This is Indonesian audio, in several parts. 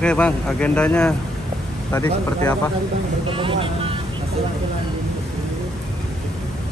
Oke bang, agendanya tadi seperti apa?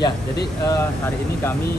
Ya, jadi eh, hari ini kami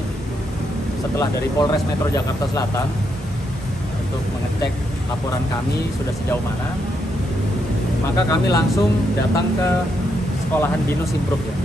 setelah dari Polres Metro Jakarta Selatan untuk mengecek laporan kami sudah sejauh mana, maka kami langsung datang ke sekolahan Binus Improve ya,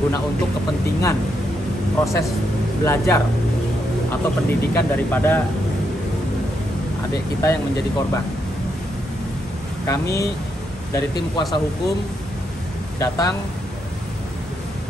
guna untuk kepentingan proses belajar atau pendidikan daripada adik kita yang menjadi korban. Kami dari tim kuasa hukum datang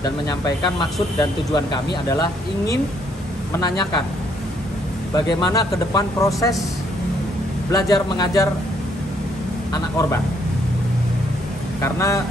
dan menyampaikan maksud dan tujuan kami adalah ingin menanyakan bagaimana ke depan proses belajar mengajar anak korban. Karena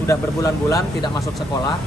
sudah berbulan-bulan tidak masuk sekolah.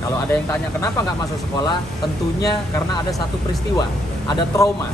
Kalau ada yang tanya kenapa nggak masuk sekolah, tentunya karena ada satu peristiwa, ada trauma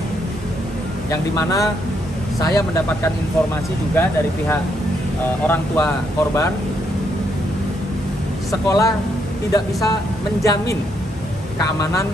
yang di mana saya mendapatkan informasi juga dari pihak e, orang tua korban. Sekolah tidak bisa menjamin keamanan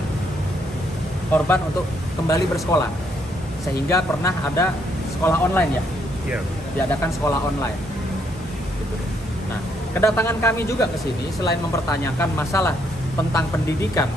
korban untuk kembali bersekolah sehingga pernah ada sekolah online ya? Iya. diadakan sekolah online. Nah kedatangan kami juga ke sini selain mempertanyakan masalah tentang pendidikan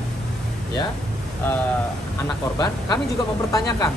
ya eh, anak korban kami juga mempertanyakan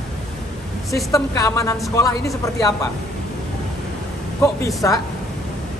sistem keamanan sekolah ini seperti apa kok bisa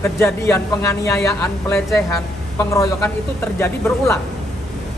kejadian penganiayaan, pelecehan, pengeroyokan itu terjadi berulang.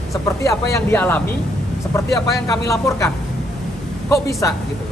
Seperti apa yang dialami, seperti apa yang kami laporkan. Kok bisa gitu.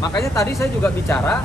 Makanya tadi saya juga bicara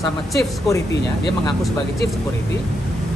sama chief security-nya, dia mengaku sebagai chief security.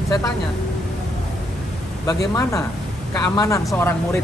Saya tanya, bagaimana keamanan seorang murid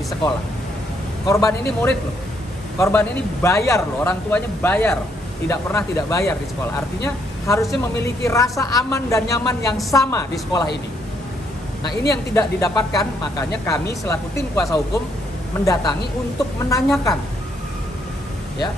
di sekolah? Korban ini murid loh. Korban ini bayar loh, orang tuanya bayar. Tidak pernah tidak bayar di sekolah. Artinya harusnya memiliki rasa aman dan nyaman yang sama di sekolah ini. Nah ini yang tidak didapatkan, makanya kami selaku tim kuasa hukum mendatangi untuk menanyakan, ya,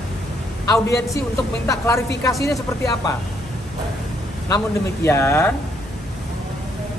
audiensi untuk minta klarifikasinya seperti apa. Namun demikian,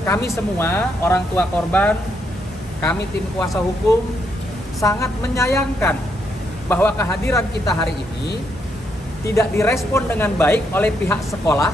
kami semua orang tua korban, kami tim kuasa hukum sangat menyayangkan bahwa kehadiran kita hari ini tidak direspon dengan baik oleh pihak sekolah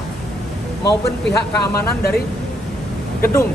maupun pihak keamanan dari gedung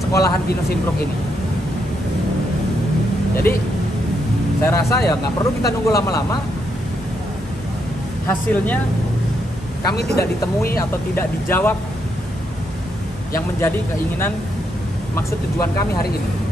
sekolahan Binus Impruk ini. Jadi saya rasa ya nggak perlu kita nunggu lama-lama. Hasilnya kami tidak ditemui atau tidak dijawab yang menjadi keinginan maksud tujuan kami hari ini.